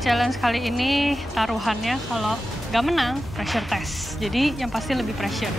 challenge kali ini taruhannya kalau nggak menang pressure test. Jadi yang pasti lebih pressure.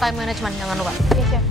Time management jangan lupa. Iya, Chef.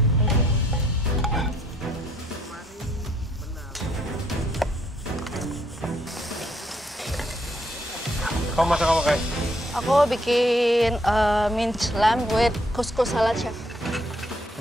Kamu masak apa kayak? Aku bikin uh, mince lamb with couscous salad, Chef.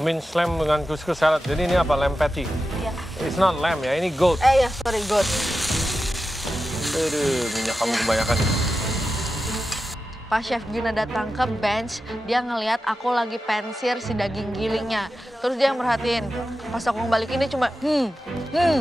Mince lamb dengan couscous salad. Jadi ini apa? Lamb patty. Iya. It's not lamb ya, ini goat. Eh ya, sorry, good. Aduh, minyak kamu kebanyakan. Pas Chef Gina datang ke bench, dia ngelihat aku lagi pensir si daging gilingnya. Terus dia merhatiin. Pas aku balik ini cuma hmm, hmm.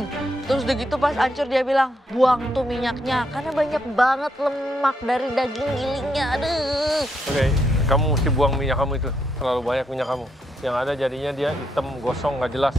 Terus udah gitu pas hancur dia bilang, buang tuh minyaknya. Karena banyak banget lemak dari daging gilingnya. Aduh. Oke, kamu mesti buang minyak kamu itu. Terlalu banyak minyak kamu. Yang ada jadinya dia hitam, gosong, nggak jelas.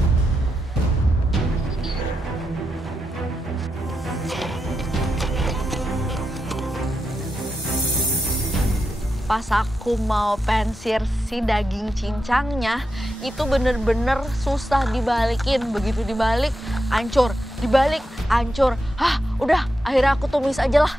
Pas aku mau pensir si daging cincangnya, itu bener-bener susah dibalikin. Begitu dibalik, hancur. Dibalik, hancur. Hah, udah akhirnya aku tumis aja lah.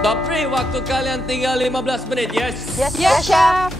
Top 3, waktu kalian tinggal 15 menit, yes? Yes, yes, Chef.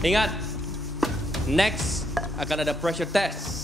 Ingat, next akan ada pressure test.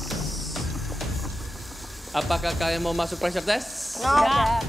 Apakah kalian mau masuk pressure test? No, Chef.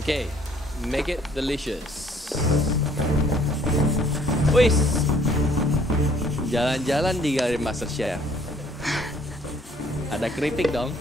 Oke, make it delicious. Wis, jalan-jalan di galeri Master Chef. Ada keripik dong.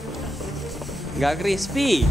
Nggak crispy.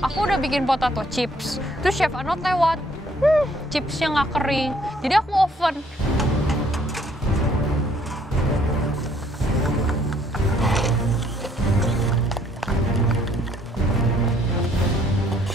Aku udah bikin potato chips. Terus Chef Anot lewat. Hmm, chipsnya nggak kering. Jadi aku oven.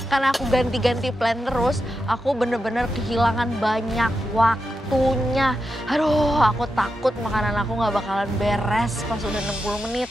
Karena aku ganti-ganti plan terus, aku bener-bener kehilangan banyak waktunya. Aduh, aku takut makanan aku nggak bakalan beres pas udah 60 menit.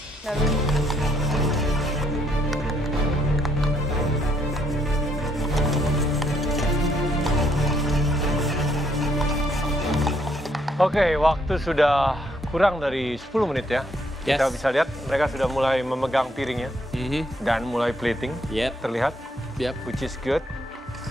Oke, waktu sudah kurang dari 10 menit ya. Yes. Kita bisa lihat mereka sudah mulai memegang piringnya Mhm. dan mulai plating. Yep. Terlihat, Yep. which is good.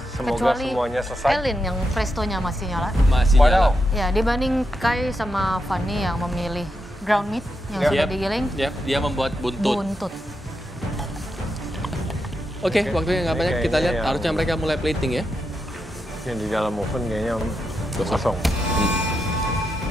Semoga Kecuali semuanya selesai. Elin yang prestonya masih nyala. Masih nyala. Ya, dibanding Kai sama Fanny yang memilih ground meat yang Ya. sudah Yep. digiling, Yep, dia membuat buntut. buntut. Oke, Oke. waktunya nggak banyak. Kita lihat yang- harusnya mereka mulai plating ya. Yang di dalam oven kayaknya kosong.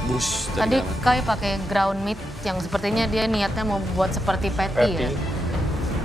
Bus. Tadi Kai pakai ground meat yang sepertinya dia niatnya mau buat seperti patty, ya. Patty.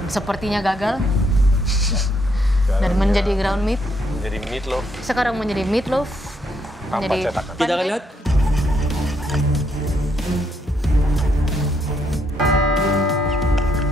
Sepertinya gagal dan menjadi ground meat. menjadi meatloaf Sekarang menjadi meatloaf. tanpa Menjadi cetakan. Kita akan lihat.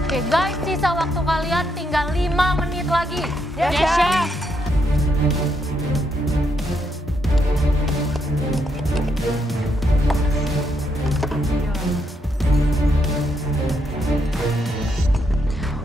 Oke guys, sisa waktu kalian tinggal 5 menit lagi. Yes, Chef.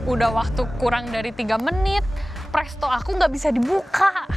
Udah waktu kurang dari tiga menit. Presto aku nggak bisa dibuka.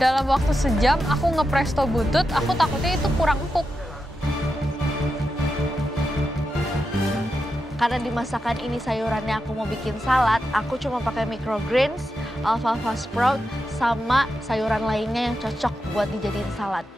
Dalam waktu sejam aku ngepresto butut, aku takutnya itu kurang empuk. Karena di masakan ini sayurannya aku mau bikin salad, aku cuma pakai microgreens, alfalfa sprout, sama sayuran lainnya yang cocok buat dijadiin salad.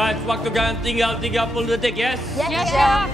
Guys, waktu kalian tinggal 30 detik, yes? Yes, Chef.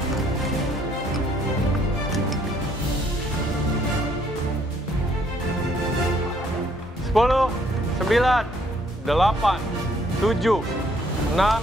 Sepuluh, sembilan, delapan, tujuh, enam,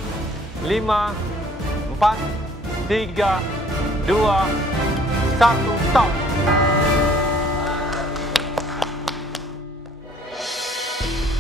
lima, empat, tiga, dua, satu, stop.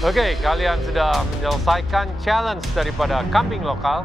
Oke, kalian sudah menyelesaikan challenge daripada kambing lokal.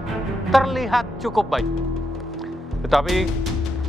Terlihat cukup baik. Tetapi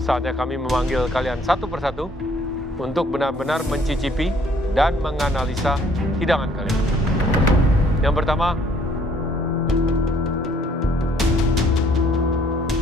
saatnya kami memanggil kalian satu persatu untuk benar-benar mencicipi dan menganalisa hidangan kalian. Yang pertama,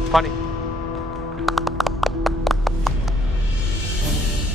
Fanny.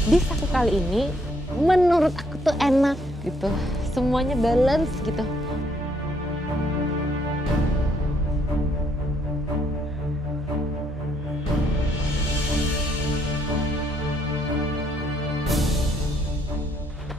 dish aku kali ini menurut aku tuh enak gitu. Semuanya balance gitu.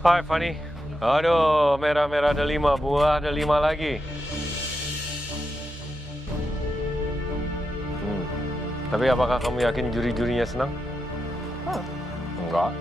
Hai Fanny. Aduh, merah-merah ada lima, buah ada lima lagi. Hmm. Tapi apakah kamu yakin juri-jurinya senang? Enggak.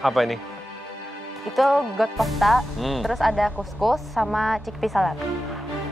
Apa ini? Itu got kofta, Hmm. terus ada kuskus sama chickpea salad.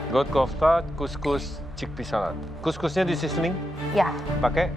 Goat kofta, kuskus, chickpea salad. Kuskusnya di seasoning? Ya, Pakai?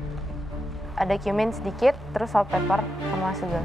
ada cumin sedikit, terus salt pepper sama sugar.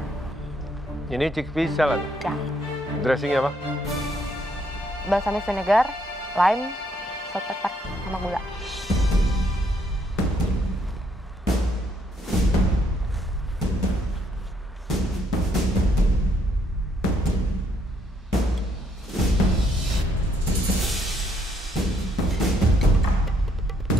Ini chickpea salad. Ya, Dressingnya apa? balsamic vinegar, lime, salt pepper sama gula.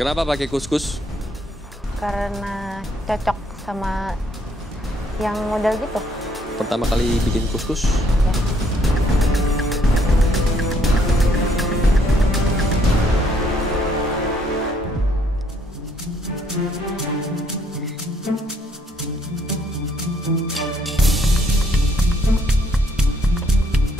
Kenapa pakai kuskus? Karena cocok sama yang model gitu. Pertama kali bikin kuskus. Dan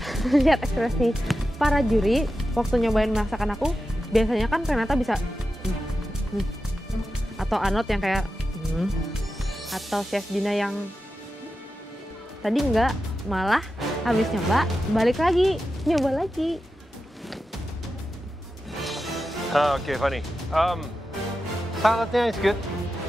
lihat ekspresi para juri waktu nyobain masakan aku, biasanya kan Renata bisa "Hmm, hmm." atau Anot yang kayak "Hmm." atau Chef Dina yang tadi enggak malah habis nyoba balik lagi nyoba lagi Ah, Oke, Fanny. Um, saladnya is good,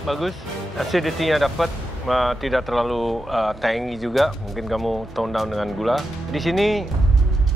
bagus. Acidity-nya dapat, uh, tidak terlalu uh, tangy juga. Mungkin kamu tone down dengan gula. Di sini,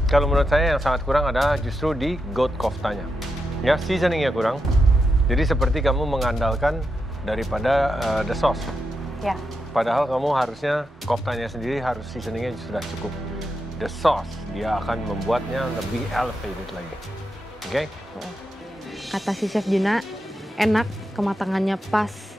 kalau menurut saya yang sangat kurang adalah justru di goat koftanya. Ya, seasoningnya kurang. Jadi seperti kamu mengandalkan daripada uh, the sauce. Ya, Padahal kamu harusnya koftanya sendiri harus seasoningnya sudah cukup. The sauce dia akan membuatnya lebih elevated lagi. Oke? kata si Chef Dina enak kematangannya pas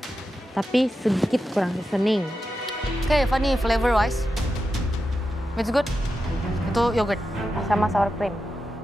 tapi sedikit kurang seasoning Oke, Fanny, flavor wise, it's good. Itu yogurt, sama sour cream.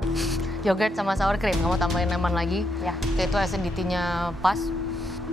yogurt sama sour cream. Kamu tambahin lemon lagi. Ya. Oke, itu acidity-nya pas.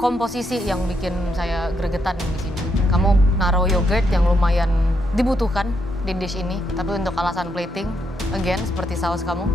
Komposisi yang bikin saya gregetan di sini. Kamu naruh yogurt yang lumayan dibutuhkan di dish ini, tapi untuk alasan plating, again seperti saus kamu,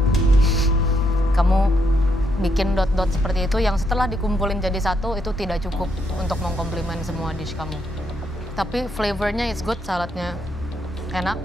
kamu bikin dot-dot seperti itu yang setelah dikumpulin jadi satu itu tidak cukup untuk mengkomplimen semua dish kamu. Tapi flavornya is good, saladnya enak,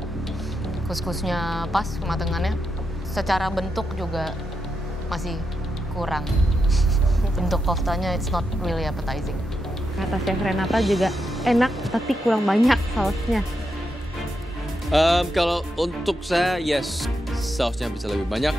kuskusnya pas kematangannya. Secara bentuk juga masih kurang. Bentuk koftanya it's not really appetizing. kata Chef Renata juga enak tapi kurang banyak sausnya Em, kalau untuk saya, yes, sausnya bisa lebih banyak.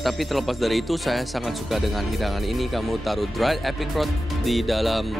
Tapi terlepas dari itu, saya sangat suka dengan hidangan ini. Kamu taruh dried apricot di dalam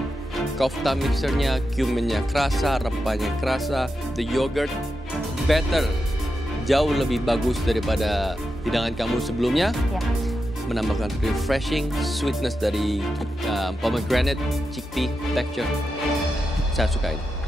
kofta mixernya, cuminnya kerasa, rempahnya kerasa, the yogurt better, jauh lebih bagus daripada hidangan kamu sebelumnya. Ya. Menambahkan refreshing sweetness dari uh, pomegranate, chickpea texture. Saya suka ini.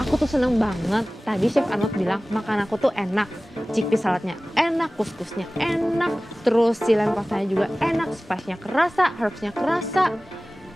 Aku tuh seneng banget tadi Chef Anot bilang makan aku tuh enak chickpea saladnya enak kuskusnya enak terus si lem pastanya juga enak spice-nya kerasa herbs-nya kerasa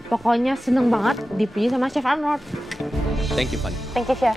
pokoknya seneng banget dipuji sama Chef Anot Thank you, Fanny. Thank you, Chef.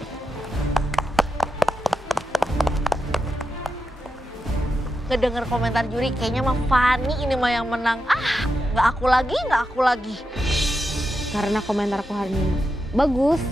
Ngedenger komentar juri, kayaknya mah Fanny ini mah yang menang. Ah, nggak aku lagi, nggak aku lagi. karena komentar aku hari ini bagus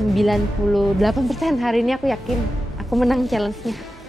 98% hari ini aku yakin aku menang challenge-nya